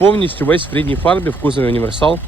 Повністю весь в рідній фарбі в кузові універсал.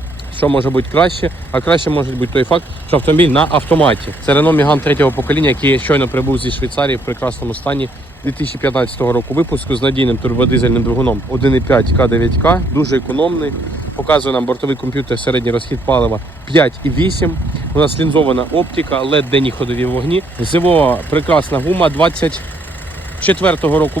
Що може бути краще? А краще може бути той факт, що автомобіль на автоматі. Це Renault Megane третього покоління, який щойно прибув зі Швейцарії в прекрасному стані 2015 року випуску з надійним турбодизельним двигуном 1,5 К9К, дуже економний. Показує нам бортовий комп'ютер середній розхід палива 5,8. У нас лінзована оптика, LED денні ходові вогні. Зимова прекрасна гума 24-го року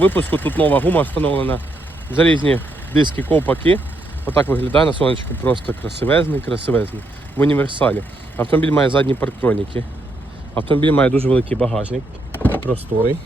випуску. Тут нова гума встановлена. Залізні диски ковпаки. Отак виглядає на сонечку просто красивезний, красивезний. В універсалі. Автомобіль має задні парктроніки. Автомобіль має дуже великий багажник, просторий.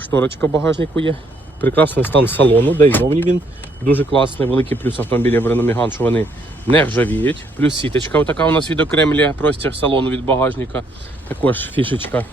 Шторочка в багажнику є. Прекрасний стан салону, де й зовні він дуже класний. Великий плюс автомобілів Renault Megane, що вони не ржавіють. Плюс сіточка отака у нас відокремлює простір салону від багажника. Також фішечка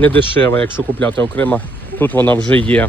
не дешева, якщо купляти окремо. Тут вона вже є.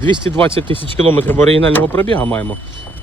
220 тисяч кілометрів оригінального пробіга маємо.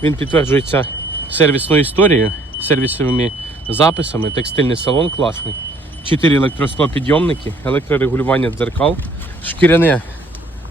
Він підтверджується сервісною історією, сервісовими записами, текстильний салон класний. 4 електросклопідйомники, електрорегулювання дзеркал, шкіряне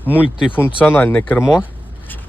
мультифункціональне кермо,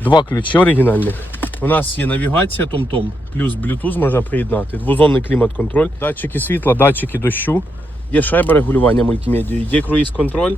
два ключі оригінальних. У нас є навігація TomTom, плюс Bluetooth можна приєднати, двозонний клімат-контроль, датчики світла, датчики дощу, є шайба регулювання мультимедією, є круїз-контроль,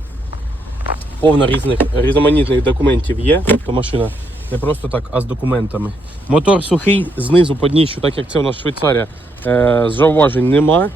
повно різних різноманітних документів є. Тобто машина не просто так, а з документами. Мотор сухий, знизу по дніщу, так як це у нас Швейцарія, е, зауважень нема.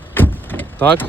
Так.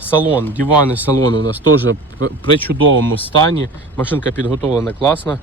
Салон, дивани салону у нас теж в причудовому стані. Машинка підготовлена класно.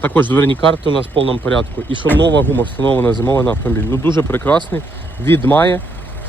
Також дверні карти у нас в повному порядку. І що нова гума встановлена зимова на автомобіль. Ну дуже прекрасний. Від має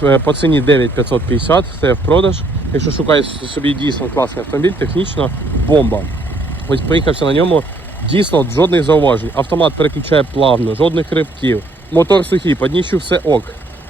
Е, по ціні 9550, це в продаж. Якщо шукаєш собі дійсно класний автомобіль, технічно бомба. Ось приїхався на ньому, дійсно жодних зауважень. Автомат переключає плавно, жодних ривків. Мотор сухий, дніщу все ок.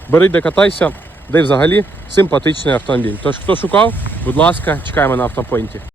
Бери де катайся, де взагалі симпатичний автомобіль. Тож, хто шукав, будь ласка, чекаємо на автопоінті.